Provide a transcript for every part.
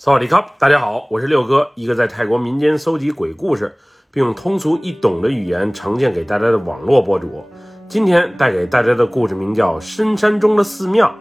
萨瓦迪卡，大家好，我是六哥，一个在泰国民间搜集鬼故事，并用通俗易懂的语言呈现给大家的网络博主。今天带给大家的故事名叫《深山中的寺庙》，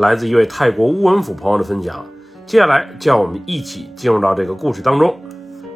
来自一位泰国乌文府朋友的分享。接下来，就让我们一起进入到这个故事当中。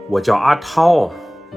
我叫阿涛，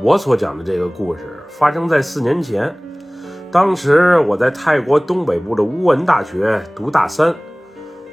我所讲的这个故事发生在四年前，当时我在泰国东北部的乌文大学读大三。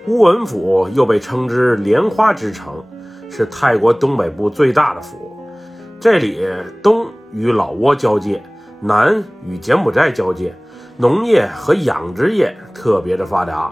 乌文府又被称之莲花之城，是泰国东北部最大的府。这里东与老挝交界，南与柬埔寨交界，农业和养殖业特别的发达。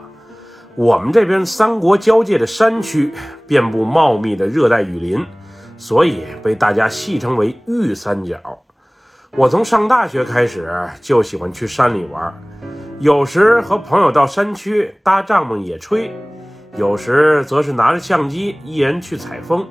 我们这边三国交界的山区遍布茂密的热带雨林，所以被大家戏称为玉三角。我从上大学开始就喜欢去山里玩。有时和朋友到山区搭帐篷野炊，有时则是拿着相机一人去采风。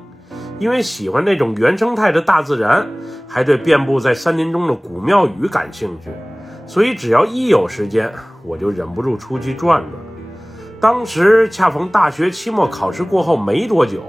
因为喜欢那种原生态的大自然，还对遍布在山林中的古庙宇感兴趣，所以只要一有时间，我就忍不住出去转转。当时恰逢大学期末考试过后没多久，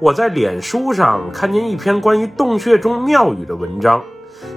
我在脸书上看见一篇关于洞穴中庙宇的文章。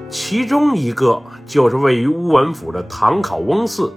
其中一个就是位于乌文府的唐考翁寺。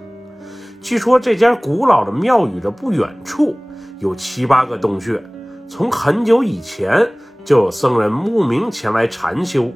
据说这家古老的庙宇的不远处有七八个洞穴，从很久以前就有僧人慕名前来禅修。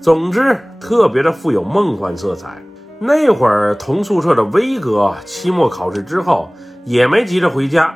总之，特别的富有梦幻色彩。那会儿同宿舍的威哥期末考试之后也没急着回家，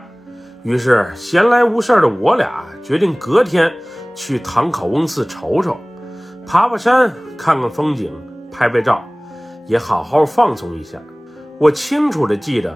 于是闲来无事的我俩决定隔天去唐考翁寺瞅瞅。爬爬山，看看风景，拍拍照，也好好放松一下。我清楚地记得，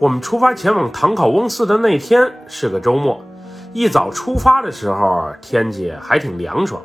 我们出发前往唐考翁寺的那天是个周末。一早出发的时候，天气还挺凉爽，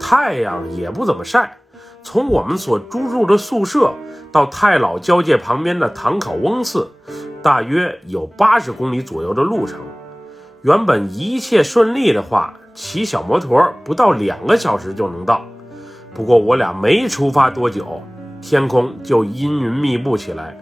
太阳也不怎么晒。从我们所租住的宿舍到太老交界旁边的唐考翁寺，大约有八十公里左右的路程。原本一切顺利的话，骑小摩托不到两个小时就能到。不过我俩没出发多久，天空就阴云密布起来，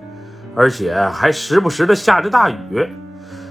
而且还时不时的下着大雨。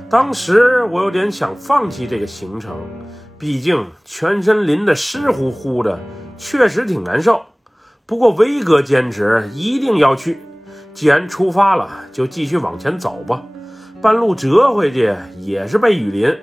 当时我有点想放弃这个行程，毕竟全身淋得湿乎乎的，确实挺难受。不过威哥坚持一定要去，既然出发了，就继续往前走吧。半路折回去也是被雨淋，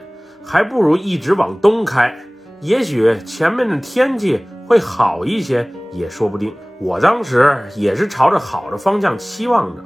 还不如一直往东开，也许前面的天气。会好一些也说不定。我当时也是朝着好的方向期望着，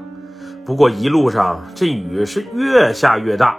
不过一路上这雨是越下越大，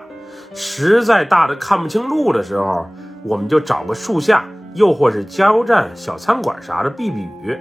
实在大的看不清路的时候，我们就找个树下，又或是加油站、小餐馆啥的避避雨。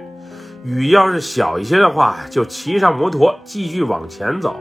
雨要是小一些的话，就骑上摩托继续往前走。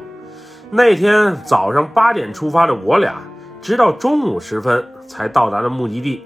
那天早上八点出发的我俩，直到中午时分才到达了目的地。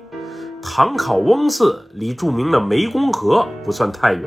唐考翁寺离著名的湄公河不算太远，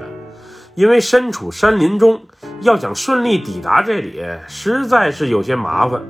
因为身处山林中，要想顺利抵达这里，实在是有些麻烦。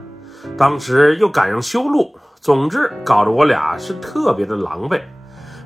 当时又赶上修路，总之搞得我俩是特别的狼狈。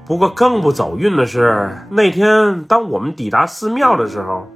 不过更不走运的是，那天当我们抵达寺庙的时候，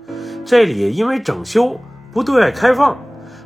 这里因为整修不对外开放，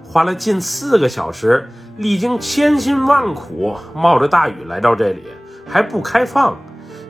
花了近四个小时，历经千辛万苦，冒着大雨来到这里。还不开放，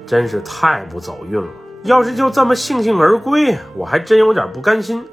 真是太不走运了。要是就这么悻悻而归，我还真有点不甘心。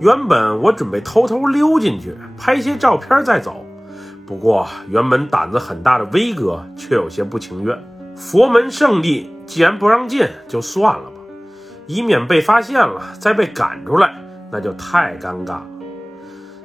原本我准备偷偷溜进去拍些照片再走，不过原本胆子很大的威哥却有些不情愿。佛门圣地既然不让进，就算了吧，以免被发现了再被赶出来，那就太尴尬了。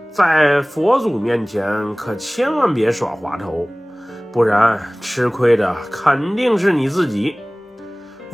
在佛祖面前可千万别耍滑头。不然吃亏的肯定是你自己。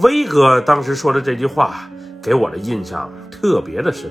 威哥当时说的这句话给我的印象特别的深。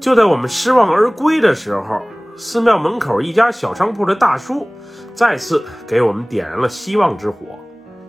就在我们失望而归的时候，寺庙门口一家小商铺的大叔再次给我们点燃了希望之火。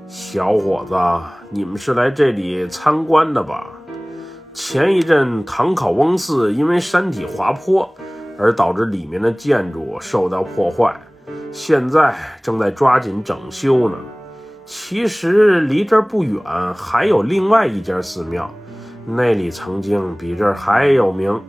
小伙子，你们是来这里参观的吧？前一阵唐考翁寺因为山体滑坡，而导致里面的建筑受到破坏。现在正在抓紧整修呢。其实离这儿不远还有另外一家寺庙，那里曾经比这儿还有名，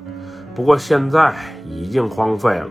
不过现在已经荒废了。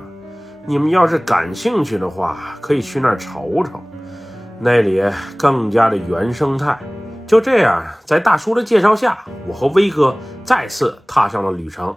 你们要是感兴趣的话，可以去那儿瞅瞅。那里更加的原生态。就这样，在大叔的介绍下，我和威哥再次踏上了旅程。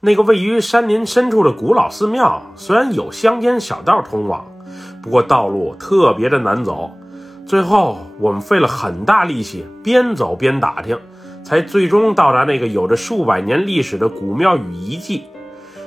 那个位于山林深处的古老寺庙，虽然有乡间小道通往，不过道路特别的难走。最后，我们费了很大力气，边走边打听，才最终到达那个有着数百年历史的古庙宇遗迹。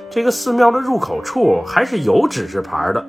这个寺庙的入口处还是有指示牌的，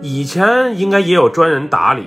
以前应该也有专人打理，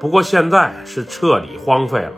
不过现在是彻底荒废了。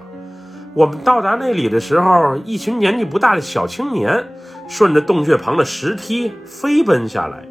我们到达那里的时候，一群年纪不大的小青年顺着洞穴旁的石梯飞奔下来，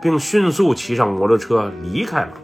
并迅速骑上摩托车离开了。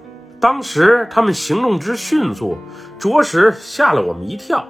当时他们行动之迅速，着实吓了我们一跳。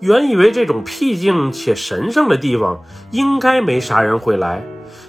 原以为这种僻静且神圣的地方应该没啥人会来，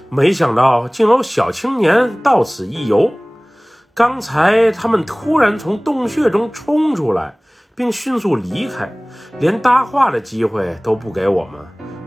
没想到竟有小青年到此一游。刚才他们突然从洞穴中冲出来。并迅速离开，连搭话的机会都不给我们。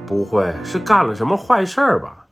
不会是干了什么坏事儿吧？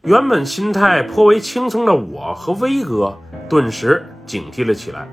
原本心态颇为轻松的我和威哥顿时警惕了起来。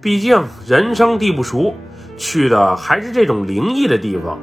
毕竟人生地不熟，去的还是这种灵异的地方，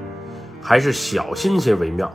还是小心些为妙。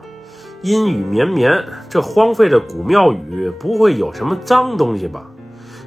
阴雨绵绵，这荒废的古庙宇不会有什么脏东西吧？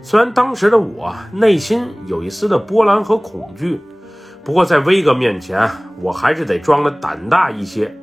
虽然当时的我内心有一丝的波澜和恐惧。不过，在威哥面前，我还是得装的胆大一些。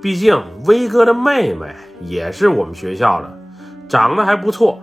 毕竟，威哥的妹妹也是我们学校的，长得还不错。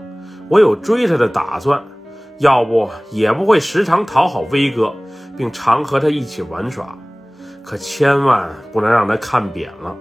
我有追她的打算，要不也不会时常讨好威哥，并常和他一起玩耍。可千万不能让他看扁了。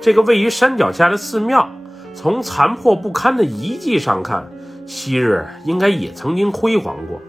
这个位于山脚下的寺庙，从残破不堪的遗迹上看，昔日应该也曾经辉煌过。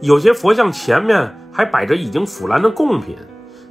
有些佛像前面。还摆着已经腐烂的贡品，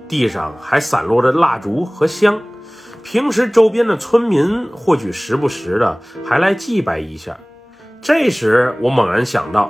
地上还散落着蜡烛和香。平时周边的村民或许时不时的还来祭拜一下。这时我猛然想到，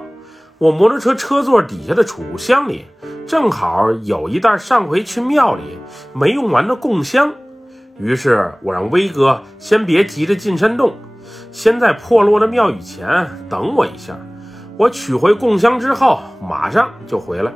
我摩托车车座底下的储物箱里正好有一袋上回去庙里没用完的供香。于是我让威哥先别急着进山洞，先在破落的庙宇前等我一下。我取回供香之后，马上就回来。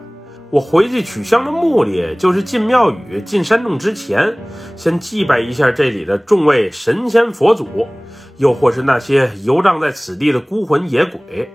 我回去取香的目的，就是进庙宇、进山洞之前，先祭拜一下这里的众位神仙佛祖，又或是那些游荡在此地的孤魂野鬼。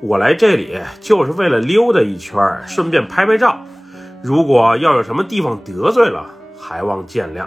我来这里就是为了溜达一圈，顺便拍拍照。如果要有什么地方得罪了，还望见谅。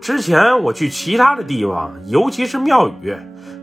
之前我去其他的地方，尤其是庙宇，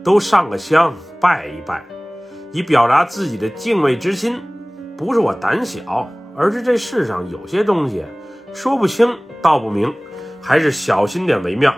都上个香拜一拜，以表达自己的敬畏之心。不是我胆小。而是这世上有些东西说不清道不明，还是小心点为妙。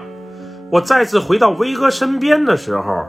我再次回到威哥身边的时候，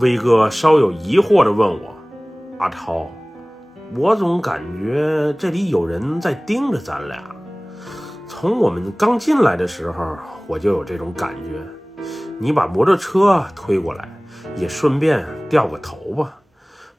威哥稍有疑惑地问我：“阿涛，我总感觉这里有人在盯着咱俩。从我们刚进来的时候，我就有这种感觉。你把摩托车推过来，也顺便掉个头吧，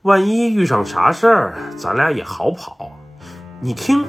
万一遇上啥事儿，咱俩也好跑。”你听，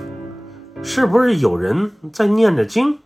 是不是有人在念着经？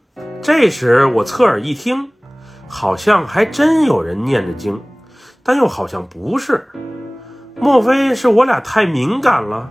这时我侧耳一听，好像还真有人念着经，但又好像不是。莫非是我俩太敏感了？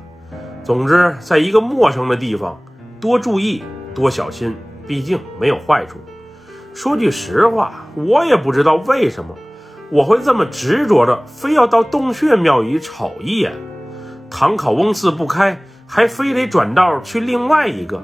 总之，在一个陌生的地方，多注意，多小心，毕竟没有坏处。说句实话，我也不知道为什么我会这么执着的，非要到洞穴庙宇瞅一眼。唐考翁寺不开。还非得转道去另外一个，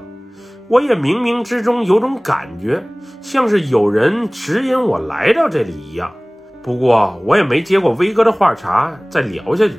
我也冥冥之中有种感觉，像是有人指引我来到这里一样。不过我也没接过威哥的话茬，再聊下去。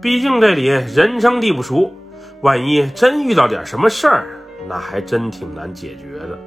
毕竟这里人生地不熟，万一真遇到点什么事儿，那还真挺难解决的。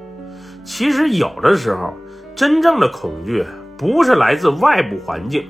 其实有的时候，真正的恐惧不是来自外部环境，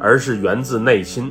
而是源自内心。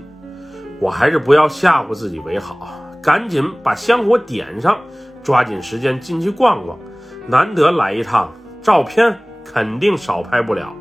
我还是不要吓唬自己为好。赶紧把香火点上，抓紧时间进去逛逛。难得来一趟，照片肯定少拍不了。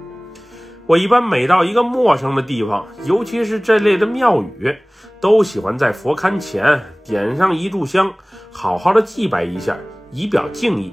我一般每到一个陌生的地方，尤其是这类的庙宇，都喜欢在佛龛前点上一炷香，好好的祭拜一下，以表敬意。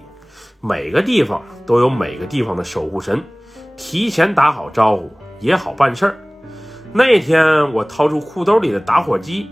每个地方都有每个地方的守护神，提前打好招呼也好办事儿。那天我掏出裤兜里的打火机，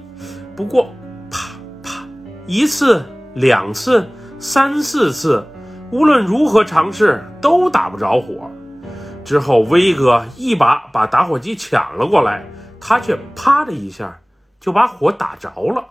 不过啪啪。一次两次、三四次，无论如何尝试都打不着火。之后，威哥一把把打火机抢了过来，他却啪的一下就把火打着了。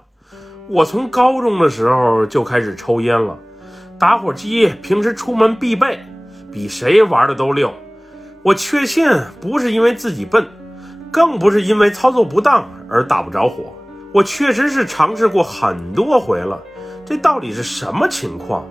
我从高中的时候就开始抽烟了，打火机平时出门必备，比谁玩的都溜。我确信不是因为自己笨，更不是因为操作不当而打不着火。我确实是尝试过很多回了，这到底是什么情况？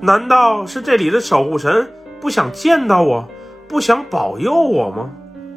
难道是这里的守护神不想见到我？不想保佑我吗？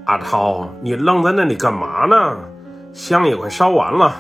阿涛，你愣在那里干嘛呢？香也快烧完了，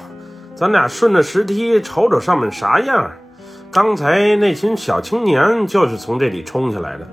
咱俩顺着石梯瞅瞅上面啥样。刚才那群小青年就是从这里冲下来的，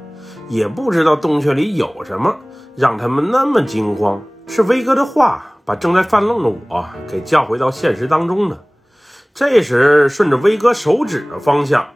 也不知道洞穴里有什么，让他们那么惊慌。是威哥的话把正在犯愣的我给叫回到现实当中的。这时，顺着威哥手指的方向，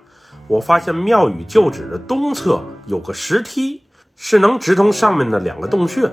我发现庙宇旧址的东侧有个石梯。是能直通上面的两个洞穴，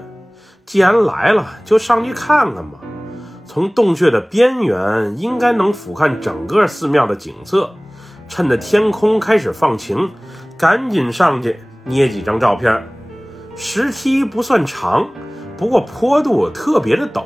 既然来了，就上去看看吧。从洞穴的边缘，应该能俯瞰整个寺庙的景色。趁着天空开始放晴，赶紧上去捏几张照片。石梯不算长，不过坡度特别的陡，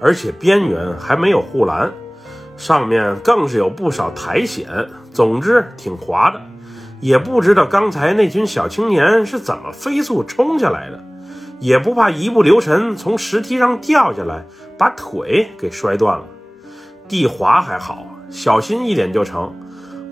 而且边缘还没有护栏，上面更是有不少苔藓。总之，挺滑的。也不知道刚才那群小青年是怎么飞速冲下来的，也不怕一不留神从石梯上掉下来，把腿给摔断了。地滑还好，小心一点就成。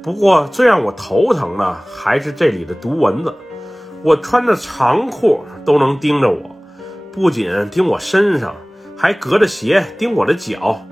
不过最让我头疼的还是这里的毒蚊子，我穿着长裤都能叮着我，不仅叮我身上，还隔着鞋叮我的脚，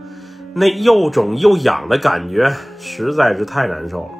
那又肿又痒的感觉实在是太难受了。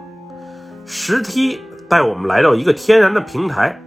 石梯。带我们来到一个天然的平台，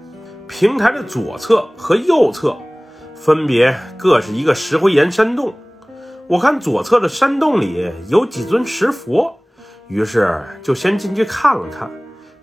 平台的左侧和右侧分别各是一个石灰岩山洞。我看左侧的山洞里有几尊石佛，于是就先进去看了看。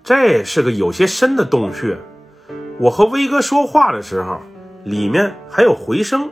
这是个有些深的洞穴。我和威哥说话的时候，里面还有回声。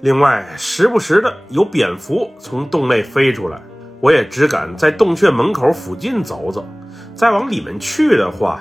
另外，时不时的有蝙蝠从洞内飞出来。我也只敢在洞穴门口附近走走。再往里面去的话，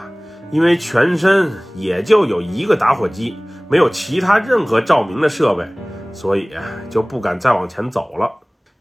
因为全身也就有一个打火机，没有其他任何照明的设备，所以就不敢再往前走了。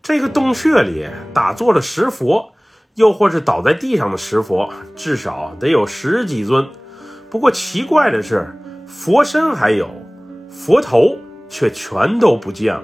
这个洞穴里打坐的石佛，又或是倒在地上的石佛，至少得有十几尊。不过奇怪的是，佛身还有，佛头却全都不见了。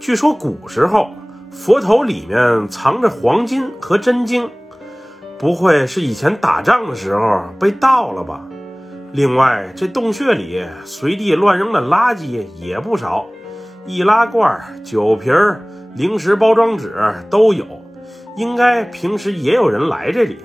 据说古时候佛头里面藏着黄金和真经。不会是以前打仗的时候被盗了吧？另外，这洞穴里随地乱扔的垃圾也不少，易拉罐、酒瓶、零食包装纸都有，应该平时也有人来这里。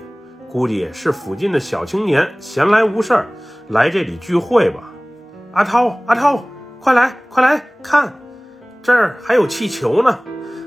估计是附近的小青年闲来无事儿来这里聚会吧。阿涛，阿涛，快来，快来看，这儿还有气球呢！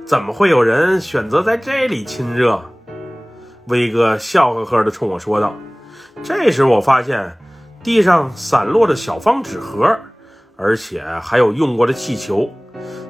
怎么会有人选择在这里亲热？威哥笑呵呵地冲我说道：“这时我发现地上散落着小方纸盒，而且还有用过的气球。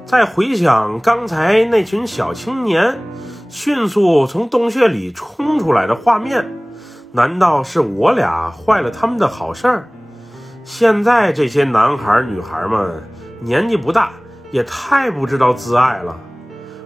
再回想刚才那群小青年迅速从洞穴里冲出来的画面，难道是我俩坏了他们的好事儿？现在这些男孩女孩们年纪不大，也太不知道自爱了。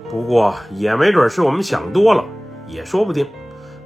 不过也没准是我们想多了，也说不定。”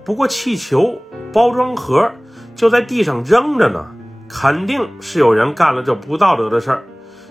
不过气球包装盒就在地上扔着呢，肯定是有人干了这不道德的事儿。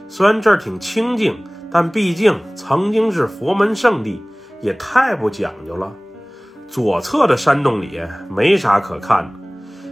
虽然这儿挺清静，但毕竟曾经是佛门圣地，也太不讲究了。左侧的山洞里没啥可看的，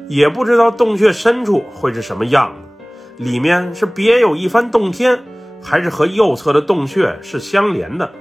也不知道洞穴深处会是什么样子，里面是别有一番洞天，还是和右侧的洞穴是相连的？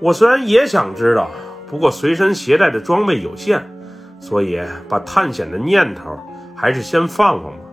我虽然也想知道，不过随身携带的装备有限。所以，把探险的念头还是先放放吧。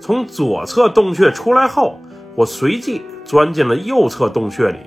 从左侧洞穴出来后，我随即钻进了右侧洞穴里。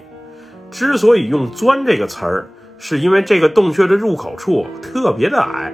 之所以用“钻”这个词儿，是因为这个洞穴的入口处特别的矮，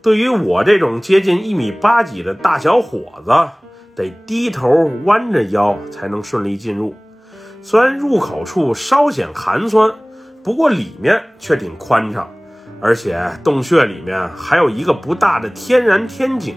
对于我这种接近一米八几的大小伙子，得低头弯着腰才能顺利进入。虽然入口处稍显寒酸，不过里面却挺宽敞。而且洞穴里面还有一个不大的天然天井，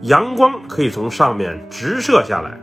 阳光可以从上面直射下来。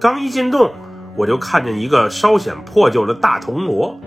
刚一进洞，我就看见一个稍显破旧的大铜锣，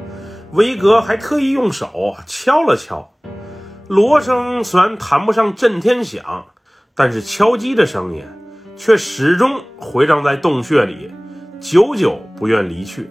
威格还特意用手敲了敲。锣声虽然谈不上震天响，但是敲击的声音却始终回荡在洞穴里，久久不愿离去。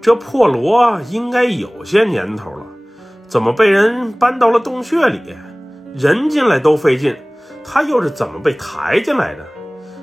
这破锣应该有些年头了，怎么被人搬到了洞穴里？人进来都费劲，他又是怎么被抬进来的？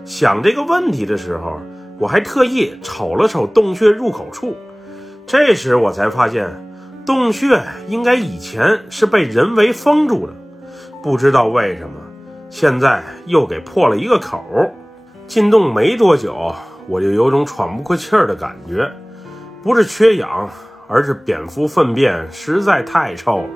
想这个问题的时候，我还特意瞅了瞅洞穴入口处，这时我才发现。洞穴应该以前是被人为封住的，不知道为什么现在又给破了一个口。进洞没多久，我就有种喘不过气儿的感觉，不是缺氧，而是蝙蝠粪便实在太臭了。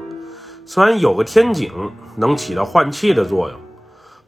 虽然有个天井能起到换气的作用，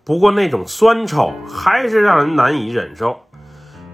不过那种酸臭还是让人难以忍受。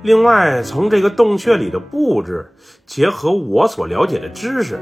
另外，从这个洞穴里的布置，结合我所了解的知识。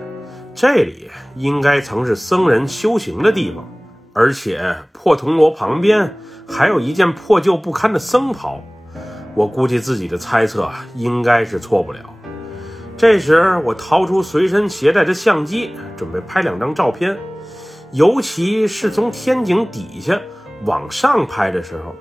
这里应该曾是僧人修行的地方，而且破铜锣旁边还有一件破旧不堪的僧袍。我估计自己的猜测应该是错不了。这时，我掏出随身携带的相机，准备拍两张照片。尤其是从天井底下往上拍的时候，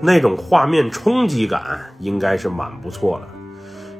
那种画面冲击感应该是蛮不错的。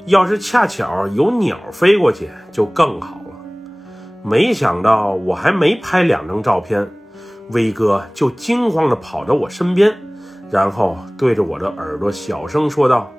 要是恰巧有鸟飞过去，就更好了。没想到我还没拍两张照片，威哥就惊慌地跑到我身边，然后对着我的耳朵小声说道：“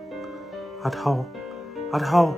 阿涛，阿涛，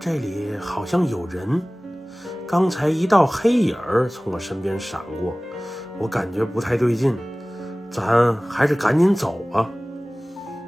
这里好像有人。刚才一道黑影儿从我身边闪过，我感觉不太对劲，咱还是赶紧走吧。”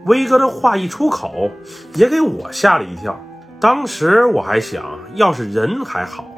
威哥的话一出口，也给我吓了一跳。当时我还想，要是人还好。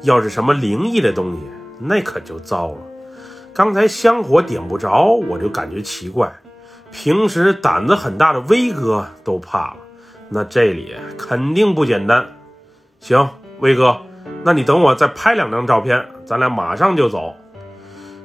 要是什么灵异的东西，那可就糟了。刚才香火点不着，我就感觉奇怪。平时胆子很大的威哥都怕了，那这里肯定不简单。行，威哥，那你等我再拍两张照片，咱俩马上就走。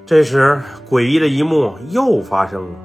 这时，诡异的一幕又发生了。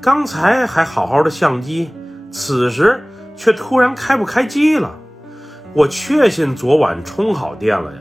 刚才还好好的相机，此时却突然开不开机了。我确信昨晚充好电了呀。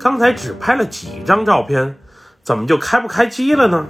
刚才只拍了几张照片，怎么就开不开机了呢？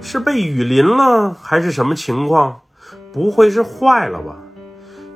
是被雨淋了还是什么情况？不会是坏了吧？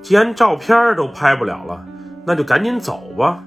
既然照片都拍不了了，那就赶紧走吧。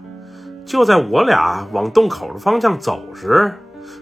就在我俩往洞口的方向走时，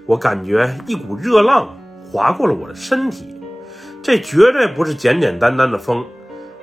我感觉一股热浪划过了我的身体，这绝对不是简简单单的风，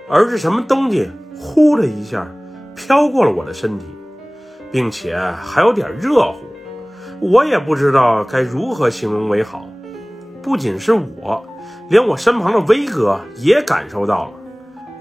而是什么东西呼的一下飘过了我的身体。并且还有点热乎，我也不知道该如何形容为好。不仅是我，连我身旁的威哥也感受到了。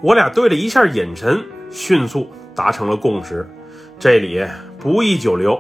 我俩对了一下眼神，迅速达成了共识：这里不宜久留。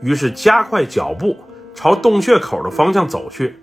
于是加快脚步朝洞穴口的方向走去。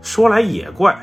说来也怪，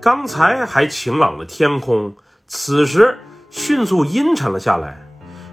刚才还晴朗的天空，此时迅速阴沉了下来，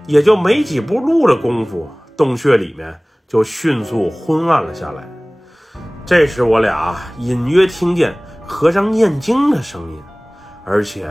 也就没几步路的功夫。洞穴里面就迅速昏暗了下来。这时，我俩隐约听见和尚念经的声音，而且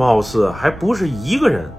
貌似还不是一个人。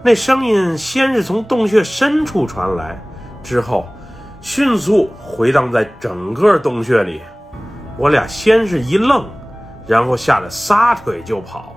那声音先是从洞穴深处传来，之后迅速回荡在整个洞穴里。我俩先是一愣，然后吓得撒腿就跑。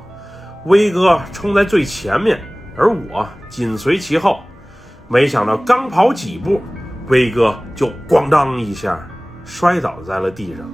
威哥冲在最前面，而我紧随其后。没想到刚跑几步，威哥就咣当一下摔倒在了地上。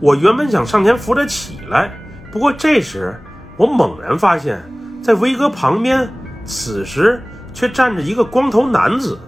我原本想上前扶他起来，不过这时我猛然发现，在威哥旁边，此时却站着一个光头男子。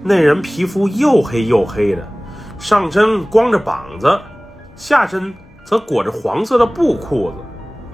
那人皮肤又黑又黑的，上身光着膀子，下身则裹着黄色的布裤子。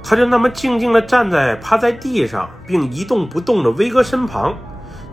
他就那么静静地站在趴在地上并一动不动的威哥身旁。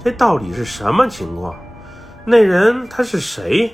这到底是什么情况？那人他是谁？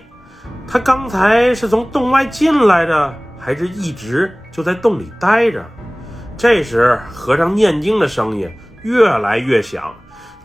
他刚才是从洞外进来的，还是一直就在洞里待着？这时，和尚念经的声音越来越响，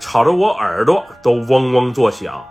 吵得我耳朵都嗡嗡作响。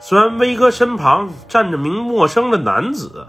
虽然威哥身旁站着名陌生的男子，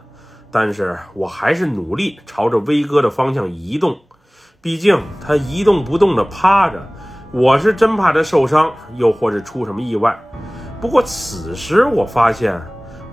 但是我还是努力朝着威哥的方向移动。毕竟他一动不动地趴着，我是真怕他受伤，又或是出什么意外。不过此时我发现，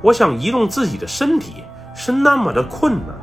我想移动自己的身体是那么的困难，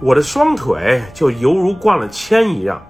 我的双腿就犹如灌了铅一样，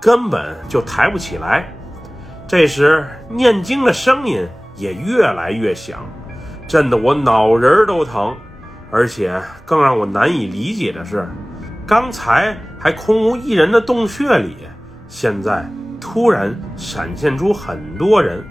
根本就抬不起来。这时念经的声音也越来越响。震得我脑仁都疼，而且更让我难以理解的是，刚才还空无一人的洞穴里，现在突然闪现出很多人。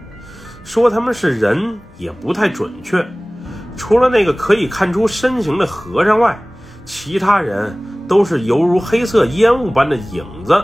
说他们是人也不太准确，除了那个可以看出身形的和尚外，其他人都是犹如黑色烟雾般的影子，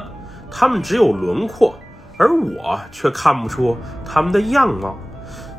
他们只有轮廓，而我却看不出他们的样貌。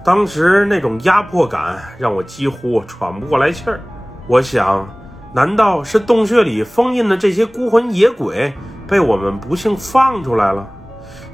当时那种压迫感让我几乎喘不过来气儿。我想，难道是洞穴里封印的这些孤魂野鬼被我们不幸放出来了？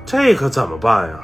这可怎么办呀？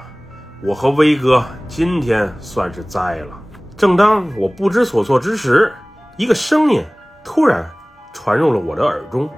我和威哥今天算是栽了。正当我不知所措之时，一个声音突然传入了我的耳中：“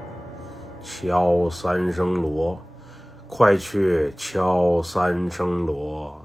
敲三声锣，快去敲三声锣。”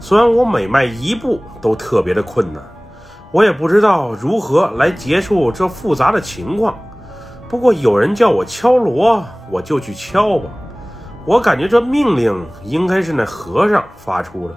虽然我每迈一步都特别的困难，我也不知道如何来结束这复杂的情况。不过有人叫我敲锣，我就去敲吧。我感觉这命令应该是那和尚发出的，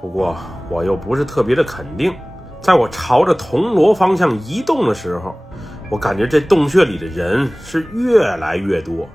不过我又不是特别的肯定。在我朝着铜锣方向移动的时候，我感觉这洞穴里的人是越来越多，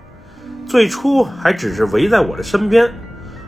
最初还只是围在我的身边。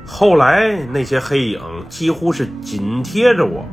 后来那些黑影几乎是紧贴着我，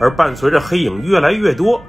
而伴随着黑影越来越多，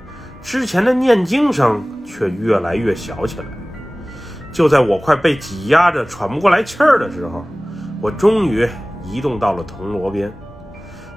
之前的念经声却越来越小起来。就在我快被挤压着喘不过来气儿的时候，我终于移动到了铜锣边。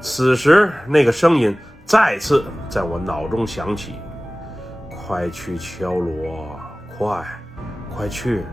此时，那个声音再次在我脑中响起：“快去敲锣，快，快去！”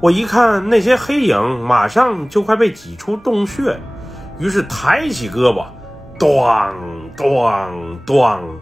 我一看那些黑影，马上就快被挤出洞穴，于是抬起胳膊，咚咚咚，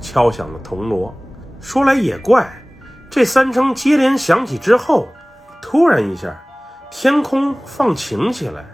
敲响了铜锣。说来也怪，这三声接连响起之后，突然一下，天空放晴起来，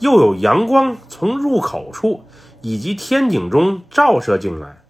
又有阳光从入口处以及天井中照射进来，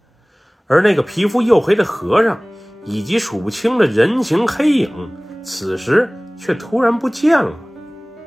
而那个皮肤黝黑的和尚以及数不清的人形黑影，此时。却突然不见了，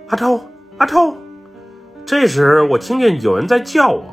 阿超，阿超！这时我听见有人在叫我，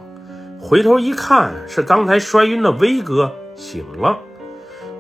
回头一看，是刚才摔晕的威哥醒了。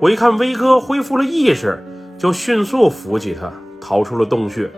我一看威哥恢复了意识，就迅速扶起他，逃出了洞穴。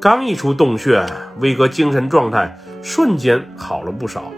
刚一出洞穴，威哥精神状态瞬间好了不少，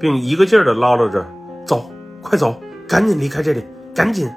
并一个劲儿地唠叨着：“走，快走，赶紧离开这里，赶紧！”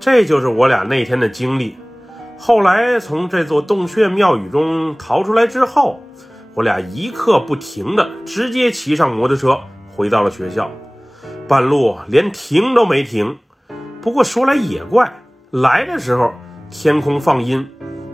这就是我俩那天的经历。后来从这座洞穴庙宇中逃出来之后，我俩一刻不停的直接骑上摩托车回到了学校，半路连停都没停。不过说来也怪，来的时候天空放阴，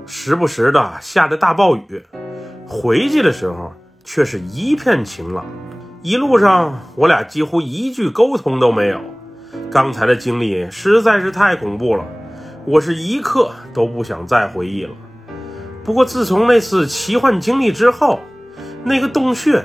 时不时的下着大暴雨；回去的时候却是一片晴朗。一路上我俩几乎一句沟通都没有，刚才的经历实在是太恐怖了。我是一刻都不想再回忆了。不过自从那次奇幻经历之后，那个洞穴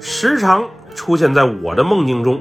时常出现在我的梦境中，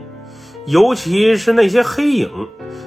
尤其是那些黑影，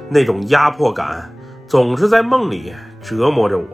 那种压迫感总是在梦里折磨着我。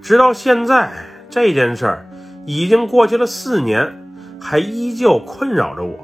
直到现在，这件事儿已经过去了四年，还依旧困扰着我。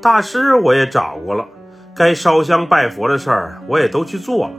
大师我也找过了，该烧香拜佛的事儿我也都去做了。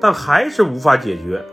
但还是无法解决，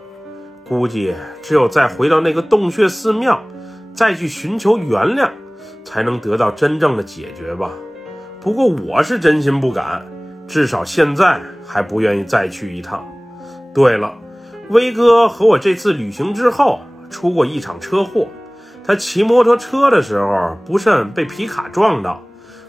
估计只有再回到那个洞穴寺庙，再去寻求原谅，才能得到真正的解决吧。不过我是真心不敢，至少现在还不愿意再去一趟。对了，威哥和我这次旅行之后出过一场车祸，他骑摩托车的时候不慎被皮卡撞到，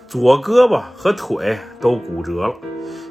左胳膊和腿都骨折了。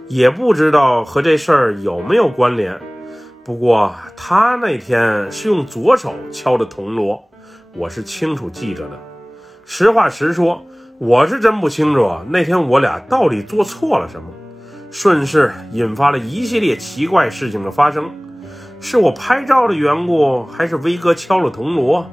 也不知道和这事儿有没有关联，不过他那天是用左手敲的铜锣，我是清楚记着的。实话实说，我是真不清楚那天我俩到底做错了什么，顺势引发了一系列奇怪事情的发生。是我拍照的缘故，还是威哥敲了铜锣，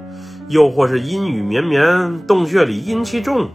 又或是阴雨绵绵，洞穴里阴气重？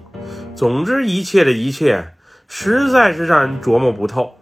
总之，一切的一切，实在是让人琢磨不透。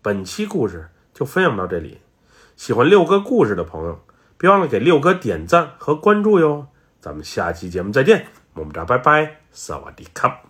本期故事就分享到这里，喜欢六哥故事的朋友，别忘了给六哥点赞和关注哟。咱们下期节目再见，么么哒，拜拜，萨瓦迪卡。